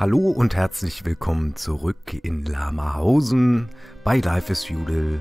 Hallo und herzlich willkommen zurück in Lamahausen bei Life is Feudal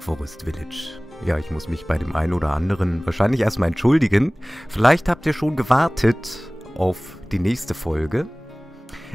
Forest Village. Ja, ich muss mich bei dem einen oder anderen wahrscheinlich erstmal entschuldigen. Vielleicht habt ihr schon gewartet auf die nächste Folge.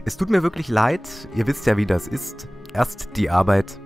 Es tut mir wirklich leid, ihr wisst ja, wie das ist. Erst die Arbeit,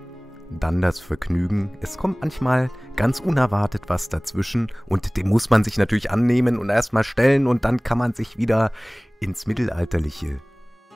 dann das Vergnügen. Es kommt manchmal ganz unerwartet was dazwischen und dem muss man sich natürlich annehmen und erstmal stellen und dann kann man sich wieder ins Mittelalterliche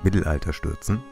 Mittelalter stürzen.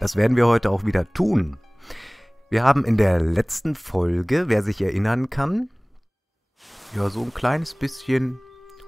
Das werden wir heute auch wieder tun. Wir haben in der letzten Folge, wer sich erinnern kann, ja, so ein kleines bisschen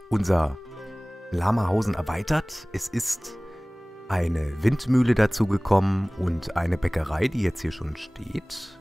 unser Lamahausen erweitert. Es ist eine Windmühle dazugekommen und eine Bäckerei, die jetzt hier schon steht.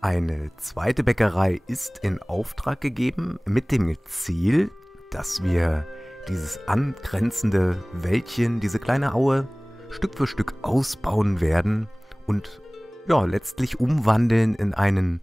Eine zweite Bäckerei ist in Auftrag gegeben mit dem Ziel, dass wir dieses angrenzende Wäldchen, diese kleine Aue, Stück für Stück ausbauen werden und ja, letztlich umwandeln in einen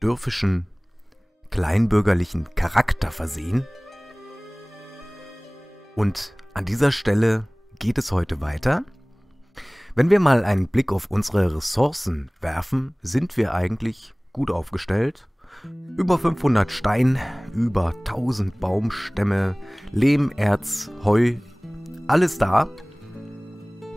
dörfischen, kleinbürgerlichen Charakter versehen. Und an dieser Stelle geht es heute weiter. Wenn wir mal einen Blick auf unsere Ressourcen werfen, sind wir eigentlich gut aufgestellt. Über 500 Stein, über 1000 Baumstämme, Lehm, Erz, Heu, alles da.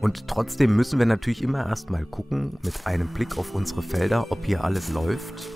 Und trotzdem müssen wir natürlich immer erstmal gucken, mit einem Blick auf unsere Felder, ob hier alles läuft.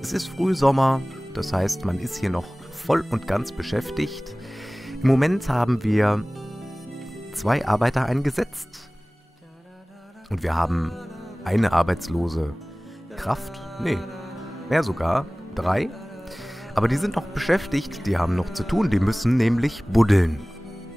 Es ist Frühsommer, das heißt, man ist hier noch voll und ganz beschäftigt. Im Moment haben wir zwei Arbeiter eingesetzt. Und wir haben eine arbeitslose Kraft. Nee, Mehr sogar. Drei. Aber die sind noch beschäftigt, die haben noch zu tun, die müssen nämlich buddeln.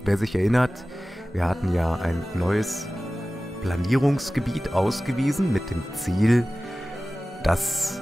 Wer sich erinnert, wir hatten ja ein neues Planierungsgebiet ausgewiesen mit dem Ziel, dass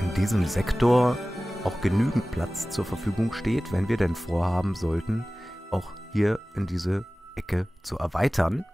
in diesem Sektor auch genügend Platz zur Verfügung steht, wenn wir denn vorhaben sollten, auch hier in diese Ecke zu erweitern.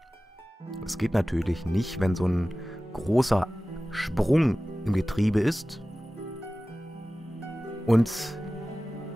Es geht natürlich nicht, wenn so ein großer Sprung im Getriebe ist, und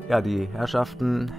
ja, die Herrschaften,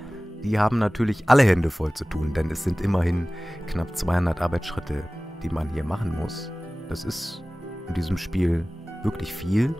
die haben natürlich alle Hände voll zu tun, denn es sind immerhin knapp 200 Arbeitsschritte, die man hier machen muss. Das ist in diesem Spiel wirklich viel.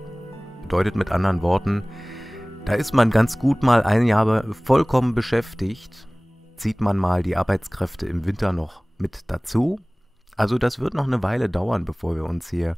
Bedeutet mit anderen Worten, da ist man ganz gut mal ein Jahr vollkommen beschäftigt. Zieht man mal die Arbeitskräfte im Winter noch mit dazu. Also das wird noch eine Weile dauern, bevor wir uns hier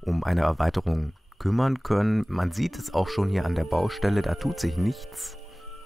um eine Erweiterung kümmern können. Man sieht es auch schon hier an der Baustelle, da tut sich nichts,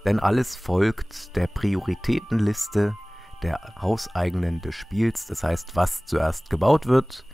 denn alles folgt der Prioritätenliste der Hauseigenen des Spiels. Das heißt, was zuerst gebaut wird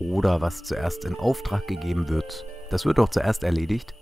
oder was zuerst in Auftrag gegeben wird, das wird auch zuerst erledigt.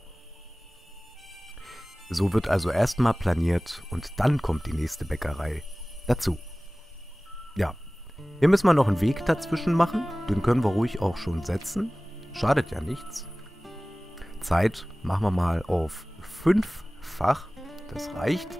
So wird also erstmal planiert und dann kommt die nächste Bäckerei dazu. Ja, hier müssen wir noch einen Weg dazwischen machen, den können wir ruhig auch schon setzen. Schadet ja nichts. Zeit machen wir mal auf fünffach. Das reicht.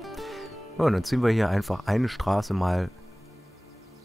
Ja, und dann ziehen wir hier einfach eine Straße mal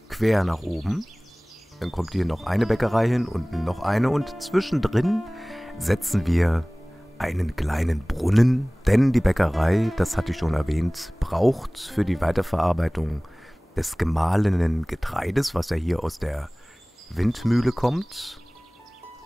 quer nach oben. Dann kommt hier noch eine Bäckerei hin und noch eine. Und zwischendrin setzen wir einen kleinen Brunnen. Denn die Bäckerei, das hatte ich schon erwähnt, braucht für die Weiterverarbeitung des gemahlenen Getreides, was ja hier aus der Windmühle kommt,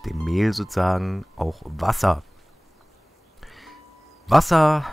dem Mehl sozusagen, auch Wasser. Wasser,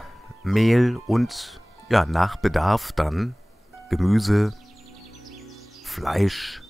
Mehl und ja, nach Bedarf dann Gemüse, Fleisch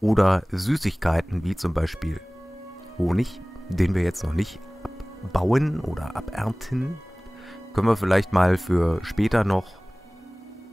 oder Süßigkeiten wie zum Beispiel Honig, den wir jetzt noch nicht abbauen oder abernten. Können wir vielleicht mal für später noch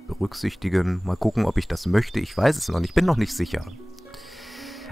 berücksichtigen. Mal gucken, ob ich das möchte. Ich weiß es noch nicht, bin noch nicht sicher.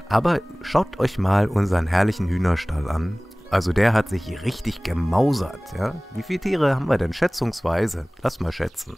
Aber schaut euch mal unseren herrlichen Hühnerstall an. Also der hat sich richtig gemausert, ja. Wie viele Tiere haben wir denn schätzungsweise? Lass mal schätzen.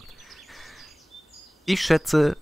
Ich schätze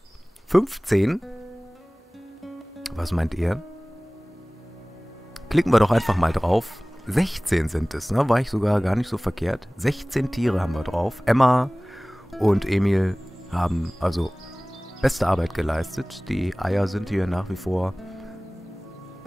15. Was meint ihr? Klicken wir doch einfach mal drauf. 16 sind es, ne? War ich sogar gar nicht so verkehrt. 16 Tiere haben wir drauf. Emma und Emil haben also beste Arbeit geleistet. Die Eier sind hier nach wie vor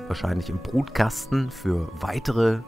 wahrscheinlich im Brutkasten für weitere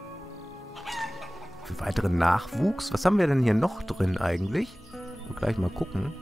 für weiteren Nachwuchs. Was haben wir denn hier noch drin eigentlich? Und gleich mal gucken.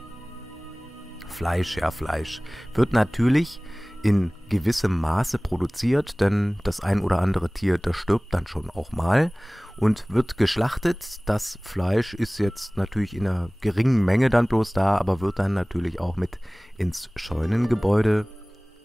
Fleisch, ja Fleisch, wird natürlich in gewissem Maße produziert, denn das ein oder andere Tier, das stirbt dann schon auch mal und wird geschlachtet. Das Fleisch ist jetzt natürlich in einer geringen Menge dann bloß da, aber wird dann natürlich auch mit ins Scheunengebäude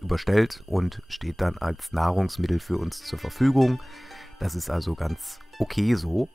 überstellt und steht dann als Nahrungsmittel für uns zur Verfügung. Das ist also ganz okay so.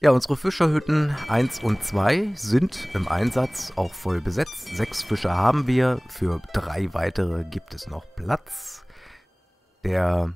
Ja, unsere Fischerhütten 1 und 2 sind im Einsatz auch voll besetzt. Sechs Fische haben wir, für drei weitere gibt es noch Platz. Der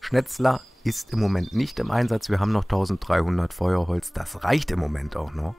Holzschnetzler ist im Moment nicht im Einsatz. Wir haben noch 1300 Feuerholz. Das reicht im Moment auch noch.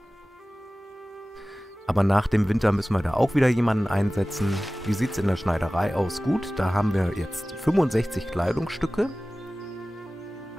Aber nach dem Winter müssen wir da auch wieder jemanden einsetzen. Wie sieht es in der Schneiderei aus? Gut, da haben wir jetzt 65 Kleidungsstücke.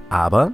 Aber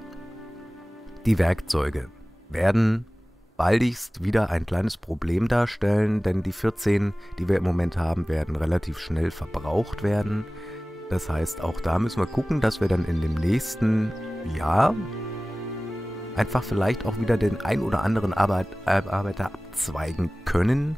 die Werkzeuge werden baldigst wieder ein kleines Problem darstellen, denn die 14, die wir im Moment haben, werden relativ schnell verbraucht werden. Das heißt, auch da müssen wir gucken, dass wir dann in dem nächsten Jahr einfach vielleicht auch wieder den ein oder anderen Arbeit, Arbeiter abzweigen können,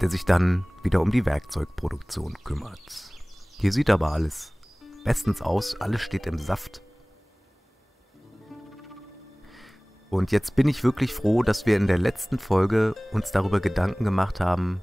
der sich dann wieder um die Werkzeugproduktion kümmert. Hier sieht aber alles bestens aus, alles steht im Saft. Und jetzt bin ich wirklich froh, dass wir in der letzten Folge uns darüber Gedanken gemacht haben,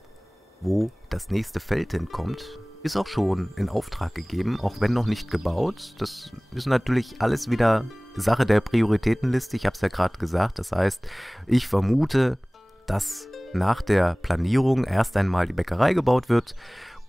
wo das nächste Feld hinkommt. Ist auch schon in Auftrag gegeben, auch wenn noch nicht gebaut. Das ist natürlich alles wieder Sache der Prioritätenliste. Ich habe es ja gerade gesagt. Das heißt, ich vermute, dass nach der Planierung erst einmal die Bäckerei gebaut wird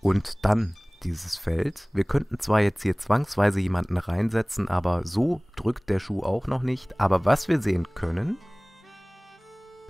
und dann dieses Feld. Wir könnten zwar jetzt hier zwangsweise jemanden reinsetzen, aber so drückt der Schuh auch noch nicht. Aber was wir sehen können,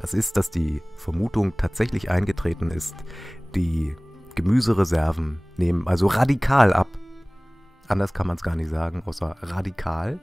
das ist, dass die Vermutung tatsächlich eingetreten ist. Die Gemüsereserven nehmen also radikal ab. Anders kann man es gar nicht sagen, außer radikal.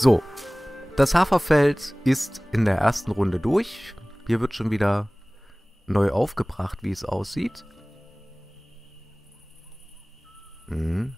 So, das Haferfeld ist in der ersten Runde durch. Hier wird schon wieder neu aufgebracht, wie es aussieht. Mhm.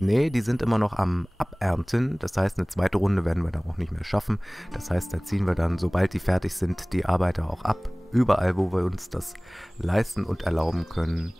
Nee, die sind immer noch am Abernten. Das heißt, eine zweite Runde werden wir da auch nicht mehr schaffen. Das heißt, da ziehen wir dann, sobald die fertig sind, die Arbeiter auch ab. Überall, wo wir uns das leisten und erlauben können,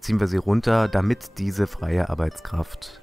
ziehen wir sie runter, damit diese freie Arbeitskraft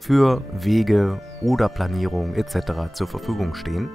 für Wege oder Planierung etc. zur Verfügung stehen.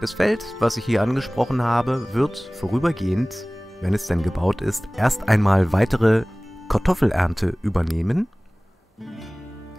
Das Feld, was ich hier angesprochen habe, wird vorübergehend, wenn es denn gebaut ist, erst einmal weitere Kartoffelernte übernehmen.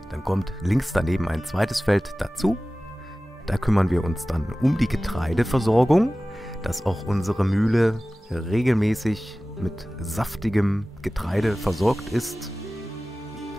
Dann kommt links daneben ein zweites Feld dazu. Da kümmern wir uns dann um die Getreideversorgung, dass auch unsere Mühle regelmäßig mit saftigem Getreide versorgt ist.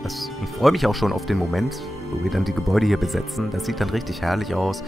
Das, ich freue mich auch schon auf den Moment, wo wir dann die Gebäude hier besetzen. Das sieht dann richtig herrlich aus.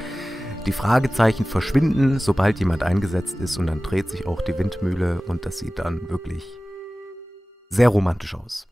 Die Fragezeichen verschwinden, sobald jemand eingesetzt ist und dann dreht sich auch die Windmühle und das sieht dann wirklich sehr romantisch aus.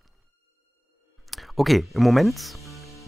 Okay, im Moment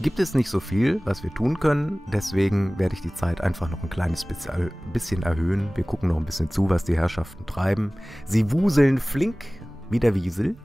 gibt es nicht so viel, was wir tun können. Deswegen werde ich die Zeit einfach noch ein kleines bisschen erhöhen. Wir gucken noch ein bisschen zu, was die Herrschaften treiben. Sie wuseln flink wie der Wiesel.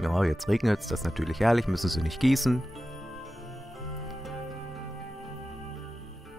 Ja, jetzt regnet es, das ist natürlich herrlich, müssen sie nicht gießen.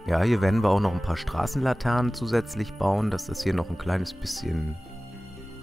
Ja, hier werden wir auch noch ein paar Straßenlaternen zusätzlich bauen, dass das hier noch ein kleines bisschen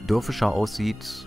dörfischer aussieht.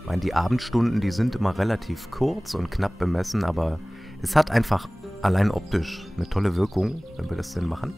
Ich meine, die Abendstunden, die sind immer relativ kurz und knapp bemessen, aber es hat einfach allein optisch eine tolle Wirkung, wenn wir das denn machen.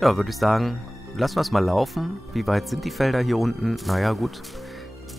Ja, würde ich sagen, lassen wir es mal laufen. Wie weit sind die Felder hier unten? Naja, gut.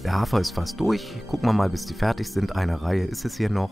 Der Hafer ist fast durch. Gucken wir mal, bis die fertig sind. Eine Reihe ist es hier noch.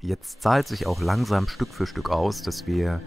Jetzt zahlt sich auch langsam Stück für Stück aus, dass wir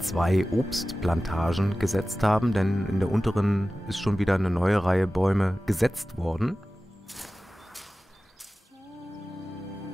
zwei Obstplantagen gesetzt haben, denn in der unteren ist schon wieder eine neue Reihe Bäume gesetzt worden.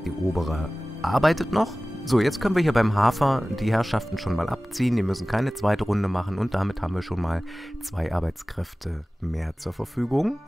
Die obere arbeitet noch. So, jetzt können wir hier beim Hafer die Herrschaften schon mal abziehen. Die müssen keine zweite Runde machen und damit haben wir schon mal zwei Arbeitskräfte mehr zur Verfügung.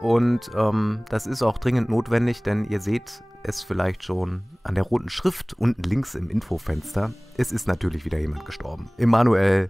Und ähm, das ist auch dringend notwendig, denn ihr seht es vielleicht schon an der roten Schrift unten links im Infofenster. Es ist natürlich wieder jemand gestorben. Emanuel,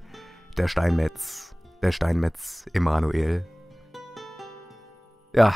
der Steinmetz, der Steinmetz Emanuel. Ja,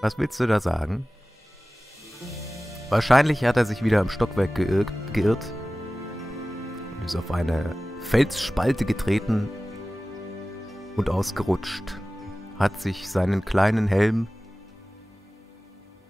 Was willst du da sagen? Wahrscheinlich hat er sich wieder im Stockwerk geirrt, geirrt und ist auf eine Felsspalte getreten und ausgerutscht. Hat sich seinen kleinen Helm,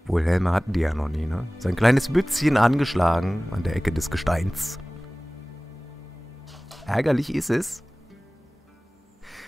wohl Helme hatten die ja noch nie, ne? Sein kleines Mützchen angeschlagen an der Ecke des Gesteins. Ärgerlich ist es.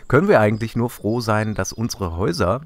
Können wir eigentlich nur froh sein, dass unsere Häuser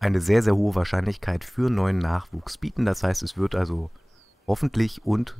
eine sehr, sehr hohe Wahrscheinlichkeit für neuen Nachwuchs bieten. Das heißt, es wird also hoffentlich und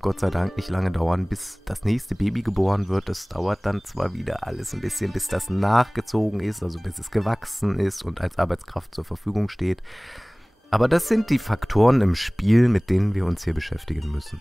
Gott sei Dank nicht lange dauern, bis das nächste Baby geboren wird. Das dauert dann zwar wieder alles ein bisschen, bis das nachgezogen ist, also bis es gewachsen ist und als Arbeitskraft zur Verfügung steht. Aber das sind die Faktoren im Spiel, mit denen wir uns hier beschäftigen müssen.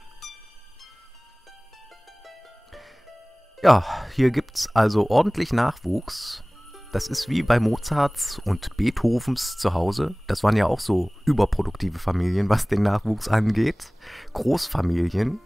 Ja, hier gibt es also ordentlich Nachwuchs. Das ist wie bei Mozarts und Beethovens zu Hause. Das waren ja auch so überproduktive Familien, was den Nachwuchs angeht. Großfamilien.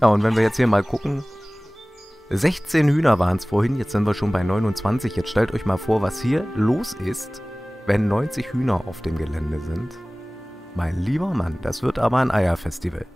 Ja, und wenn wir jetzt hier mal gucken, 16 Hühner waren es vorhin, jetzt sind wir schon bei 29. Jetzt stellt euch mal vor, was hier los ist, wenn 90 Hühner auf dem Gelände sind. Mein lieber Mann, das wird aber ein Eierfestival.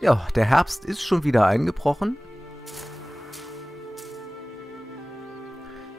Ja, der Herbst ist schon wieder eingebrochen.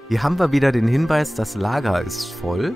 Hier haben wir wieder den Hinweis, das Lager ist voll.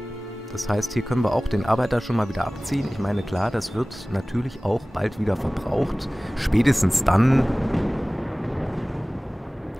Das heißt, hier können wir auch den Arbeiter schon mal wieder abziehen. Ich meine, klar, das wird natürlich auch bald wieder verbraucht. Spätestens dann,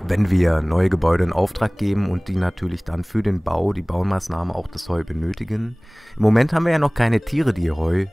wenn wir neue Gebäude in Auftrag geben und die natürlich dann für den Bau, die Baumaßnahmen auch das Heu benötigen. Im Moment haben wir ja noch keine Tiere, die Heu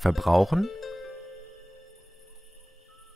verbrauchen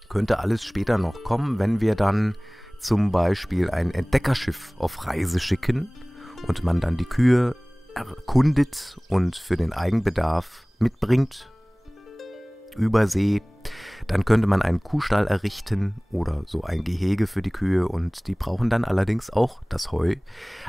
könnte alles später noch kommen, wenn wir dann zum Beispiel ein Entdeckerschiff auf Reise schicken und man dann die Kühe erkundet und für den Eigenbedarf mitbringt über See. Dann könnte man einen Kuhstall errichten oder so ein Gehege für die Kühe und die brauchen dann allerdings auch das Heu.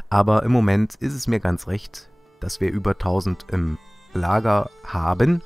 Aber im Moment ist es mir ganz recht, dass wir über 1000 im Lager haben.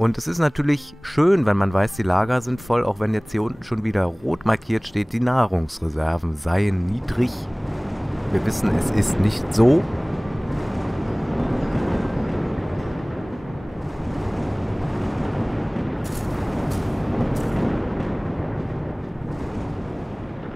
Und es ist natürlich schön, wenn man weiß, die Lager sind voll, auch wenn jetzt hier unten schon wieder rot markiert steht, die Nahrungsreserven seien niedrig. Wir wissen, es ist nicht so.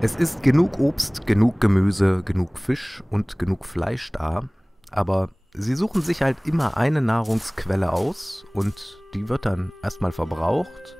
Es ist genug Obst, genug Gemüse, genug Fisch und genug Fleisch da, aber sie suchen sich halt immer eine Nahrungsquelle aus und die wird dann erstmal verbraucht.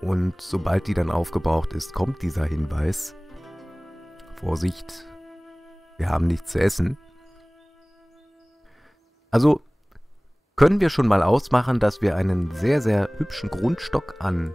Und sobald die dann aufgebraucht ist, kommt dieser Hinweis. Vorsicht, wir haben nichts zu essen. Also können wir schon mal ausmachen, dass wir einen sehr, sehr hübschen Grundstock an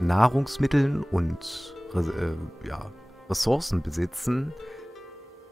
Nahrungsmitteln und äh, ja, Ressourcen besitzen,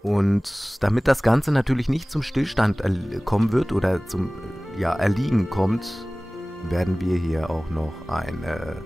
und damit das Ganze natürlich nicht zum Stillstand kommen wird oder zum ja, Erliegen kommt, werden wir hier auch noch eine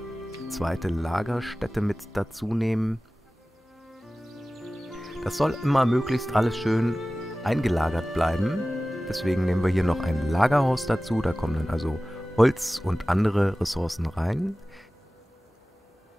zweite Lagerstätte mit dazu nehmen. Das soll immer möglichst alles schön eingelagert bleiben. Deswegen nehmen wir hier noch ein Lagerhaus dazu. Da kommen dann also Holz und andere Ressourcen rein.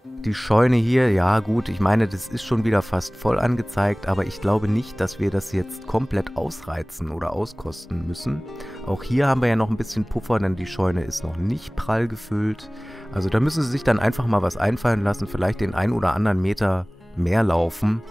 Die Scheune hier, ja gut, ich meine, das ist schon wieder fast voll angezeigt, aber ich glaube nicht, dass wir das jetzt komplett ausreizen oder auskosten müssen. Auch hier haben wir ja noch ein bisschen Puffer, denn die Scheune ist noch nicht prall gefüllt. Also da müssen Sie sich dann einfach mal was einfallen lassen, vielleicht den ein oder anderen Meter mehr laufen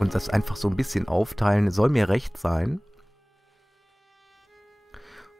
und das einfach so ein bisschen aufteilen. Soll mir recht sein.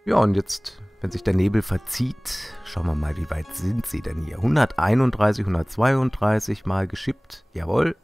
Ja, und jetzt wenn sich der Nebel verzieht, schauen wir mal, wie weit sind sie denn hier? 131, 132 mal geschippt. Jawohl.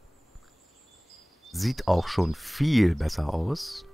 Sieht auch schon viel besser aus.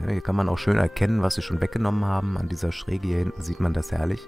Ja, hier kann man auch schön erkennen, was sie schon weggenommen haben. An dieser Schräge hier hinten sieht man das herrlich.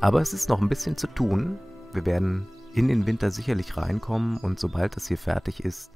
Aber es ist noch ein bisschen zu tun. Wir werden in den Winter sicherlich reinkommen und sobald das hier fertig ist,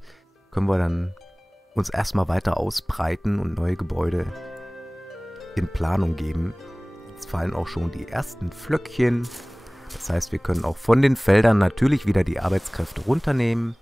können wir dann uns erstmal weiter ausbreiten und neue Gebäude in Planung geben. Jetzt fallen auch schon die ersten Flöckchen. Das heißt, wir können auch von den Feldern natürlich wieder die Arbeitskräfte runternehmen.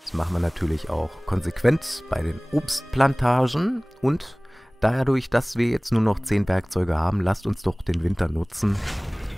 Das machen wir natürlich auch konsequent bei den Obstplantagen. Und dadurch, dass wir jetzt nur noch 10 Werkzeuge haben, lasst uns doch den Winter nutzen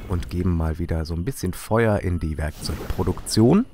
und geben mal wieder so ein bisschen Feuer in die Werkzeugproduktion.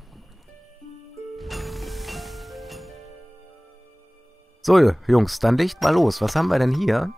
So, Jungs, dann legt mal los. Was haben wir denn hier?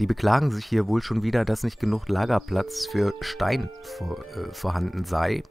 Die beklagen sich hier wohl schon wieder, dass nicht genug Lagerplatz für Stein vor, äh, vorhanden sei.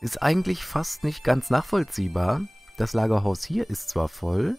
Ist eigentlich fast nicht ganz nachvollziehbar. Das Lagerhaus hier ist zwar voll,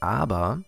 aber...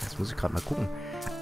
Jetzt muss ich gerade mal gucken.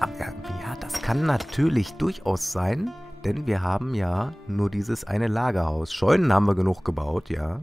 Aber ja, das kann natürlich durchaus sein, denn wir haben ja nur dieses eine Lagerhaus. Scheunen haben wir genug gebaut, ja.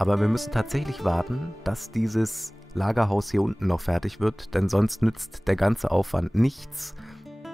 Aber wir müssen tatsächlich warten, dass dieses Lagerhaus hier unten noch fertig wird, denn sonst nützt der ganze Aufwand nichts.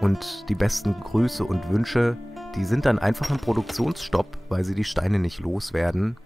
Und die besten Grüße und Wünsche, die sind dann einfach im Produktionsstopp, weil sie die Steine nicht loswerden.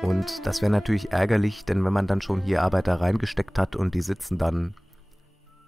Und das wäre natürlich ärgerlich, denn wenn man dann schon hier Arbeiter reingesteckt hat und die sitzen dann,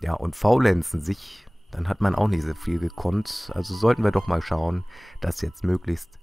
ja, und faulenzen sich, dann hat man auch nicht so viel gekonnt. Also sollten wir doch mal schauen, dass jetzt möglichst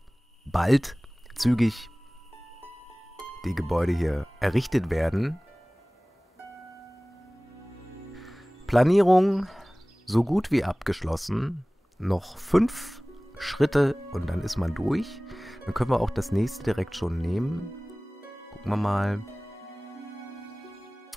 bald, zügig, die Gebäude hier errichtet werden. Planierung so gut wie abgeschlossen. Noch fünf Schritte und dann ist man durch. Dann können wir auch das nächste direkt schon nehmen. Gucken wir mal.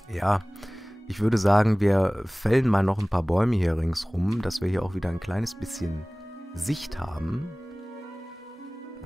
Ja, ich würde sagen, wir fällen mal noch ein paar Bäume hier ringsrum, dass wir hier auch wieder ein kleines bisschen Sicht haben.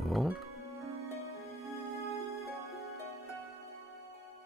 So.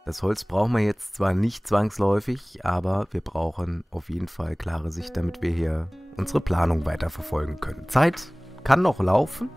Das Holz brauchen wir jetzt zwar nicht zwangsläufig, aber wir brauchen auf jeden Fall klare Sicht, damit wir hier unsere Planung weiterverfolgen können. Zeit kann noch laufen.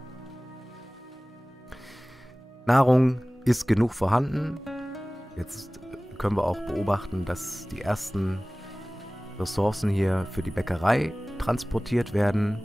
Nahrung ist genug vorhanden. Jetzt können wir auch beobachten, dass die ersten Ressourcen hier für die Bäckerei transportiert werden.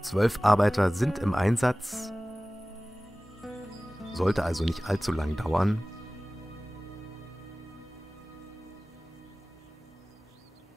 Zwölf Arbeiter sind im Einsatz. Sollte also nicht allzu lang dauern.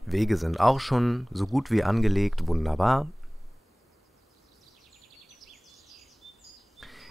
Wege sind auch schon so gut wie angelegt, wunderbar.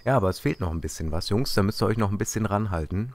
Ja, aber es fehlt noch ein bisschen was, Jungs. Da müsst ihr euch noch ein bisschen ranhalten.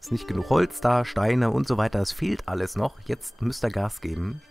Ist nicht genug Holz da, Steine und so weiter. Es fehlt alles noch. Jetzt müsst ihr Gas geben.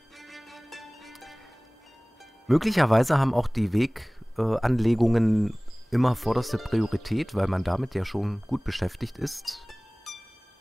Möglicherweise haben auch die Weganlegungen immer vorderste Priorität, weil man damit ja schon gut beschäftigt ist.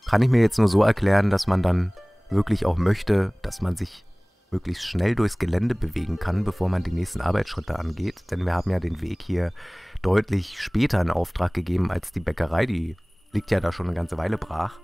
Kann ich mir jetzt nur so erklären, dass man dann wirklich auch möchte, dass man sich möglichst schnell durchs Gelände bewegen kann, bevor man die nächsten Arbeitsschritte angeht. Denn wir haben ja den Weg hier deutlich später in Auftrag gegeben als die Bäckerei. Die liegt ja da schon eine ganze Weile brach.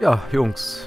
Ja, Jungs,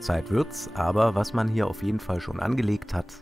Zeit wird's, aber was man hier auf jeden Fall schon angelegt hat,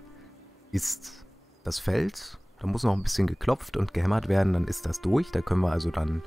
ist das Feld. Da muss noch ein bisschen geklopft und gehämmert werden, dann ist das durch. Da können wir also dann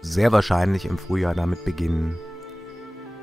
sehr wahrscheinlich im Frühjahr damit beginnen,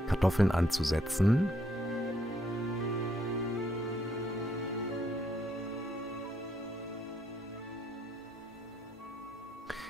Kartoffeln anzusetzen.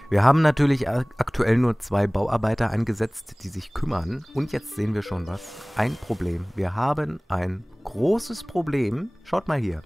Wir haben natürlich aktuell nur zwei Bauarbeiter eingesetzt, die sich kümmern. Und jetzt sehen wir schon was. Ein Problem. Wir haben ein großes Problem. Schaut mal hier.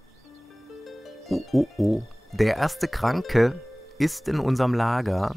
Oh, oh, oh. Der erste Kranke ist in unserem Lager.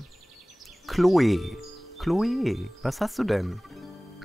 Chloe. Chloe, was hast du denn?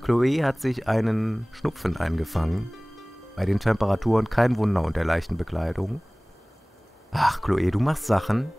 Chloe hat sich einen Schnupfen eingefangen. Bei den Temperaturen kein Wunder und der leichten Bekleidung. Ach, Chloe, du machst Sachen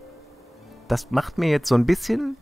das macht mir jetzt so ein bisschen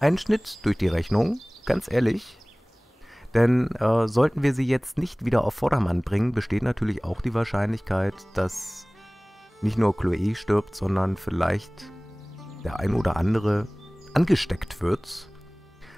einen Schnitt durch die Rechnung, ganz ehrlich. Denn äh, sollten wir sie jetzt nicht wieder auf Vordermann bringen, besteht natürlich auch die Wahrscheinlichkeit, dass nicht nur Chloe stirbt, sondern vielleicht der ein oder andere angesteckt wird.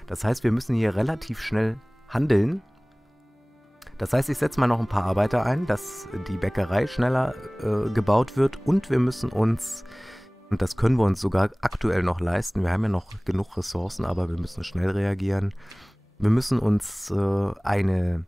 Das heißt, wir müssen hier relativ schnell handeln. Das heißt, ich setze mal noch ein paar Arbeiter ein, dass die Bäckerei schneller äh, gebaut wird und wir müssen uns und das können wir uns sogar aktuell noch leisten. Wir haben ja noch genug Ressourcen, aber wir müssen schnell reagieren. Wir müssen uns äh, eine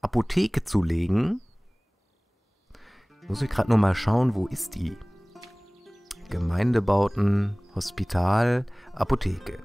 Apotheke zulegen. Muss ich gerade nur mal schauen, wo ist die? Gemeindebauten, Hospital, Apotheke.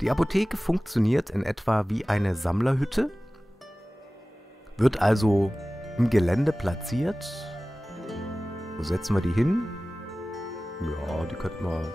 Die Apotheke funktioniert in etwa wie eine Sammlerhütte, wird also im Gelände platziert. Wo setzen wir die hin? Ja, die könnten wir,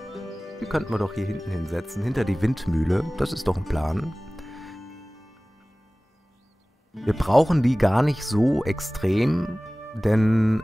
die könnten wir doch hier hinten hinsetzen, hinter die Windmühle. Das ist doch ein Plan. Wir brauchen die gar nicht so extrem, denn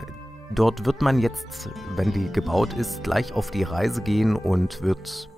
dort wird man jetzt, wenn die gebaut ist, gleich auf die Reise gehen und wird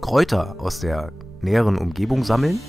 Kräuter aus der näheren Umgebung sammeln.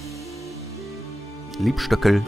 Liebstöckel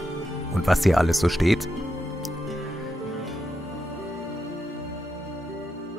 und was hier alles so steht.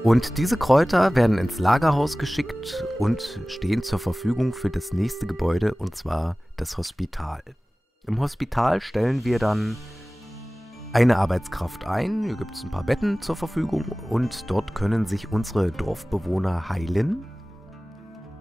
Und diese Kräuter werden ins Lagerhaus geschickt und stehen zur Verfügung für das nächste Gebäude, und zwar das Hospital. Im Hospital stellen wir dann eine Arbeitskraft ein, hier gibt es ein paar Betten zur Verfügung und dort können sich unsere Dorfbewohner heilen.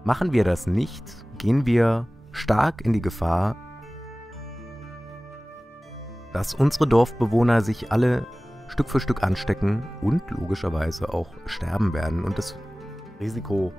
Machen wir das nicht, gehen wir stark in die Gefahr, dass unsere Dorfbewohner sich alle Stück für Stück anstecken und logischerweise auch sterben werden. Und das Risiko,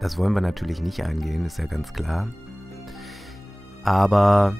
das wollen wir natürlich nicht eingehen, ist ja ganz klar. Aber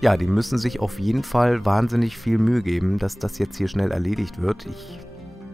ja, die müssen sich auf jeden Fall wahnsinnig viel Mühe geben, dass das jetzt hier schnell erledigt wird. Ich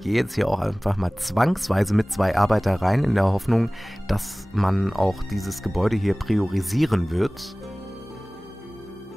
gehe jetzt hier auch einfach mal zwangsweise mit zwei Arbeiter rein, in der Hoffnung, dass man auch dieses Gebäude hier priorisieren wird.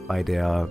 Bei der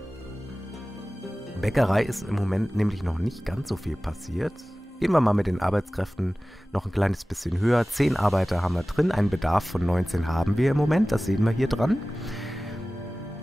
Bäckerei ist im Moment nämlich noch nicht ganz so viel passiert. Gehen wir mal mit den Arbeitskräften noch ein kleines bisschen höher. Zehn Arbeiter haben wir drin, einen Bedarf von 19 haben wir im Moment, das sehen wir hier dran.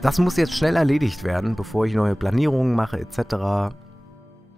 Das muss jetzt schnell erledigt werden, bevor ich neue Planierungen mache etc.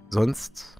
Sonst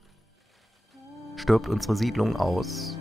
stirbt unsere Siedlung aus.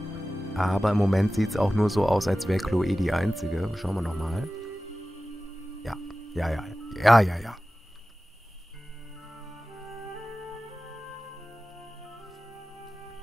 Aber im Moment sieht es auch nur so aus, als wäre Chloe die Einzige. Schauen wir nochmal. Ja, ja, ja, ja, ja, ja.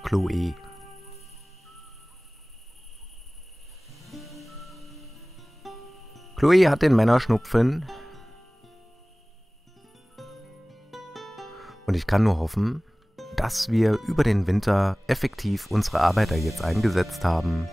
Chloe. Chloe hat den Männerschnupfen. Und ich kann nur hoffen, dass wir über den Winter effektiv unsere Arbeiter jetzt eingesetzt haben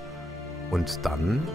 und dann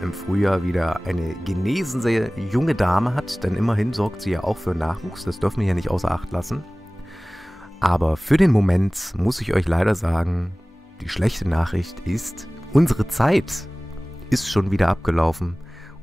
im Frühjahr wieder eine genesende junge Dame hat, denn immerhin sorgt sie ja auch für Nachwuchs, das dürfen wir ja nicht außer Acht lassen. Aber für den Moment muss ich euch leider sagen, die schlechte Nachricht ist, unsere Zeit ist schon wieder abgelaufen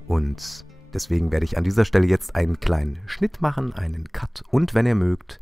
und deswegen werde ich an dieser Stelle jetzt einen kleinen Schnitt machen, einen Cut und wenn ihr mögt,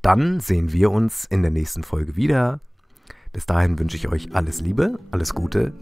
dann sehen wir uns in der nächsten Folge wieder. Bis dahin wünsche ich euch alles Liebe, alles Gute,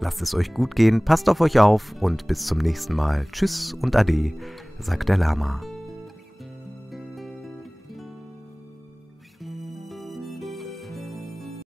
lasst es euch gut gehen, passt auf euch auf und bis zum nächsten Mal. Tschüss und Ade, sagt der Lama.